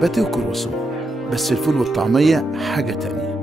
باتيه وكرواسون بس الفول والطعمية حاجة تانية.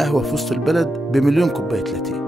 قهوة في وسط البلد بمليون كوباية لاتيه.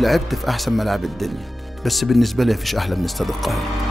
لعبت في أحسن ملاعب الدنيا بس بالنسبة لي مفيش أحلى من استاد القاهرة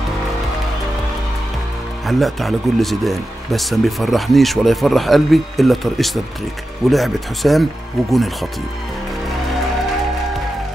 علقت على جول زيدان بس ما بيفرحنيش ولا يفرح قلبي إلا ترقيصة تريكة ولعبة حسام وجون الخطيب.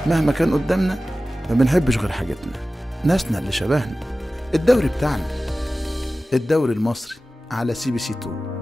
مهما كان قدامنا ما بنحبش غير حاجتنا. ناسنا اللي شبهنا. الدوري بتاعنا. الدوري المصري على CBC 2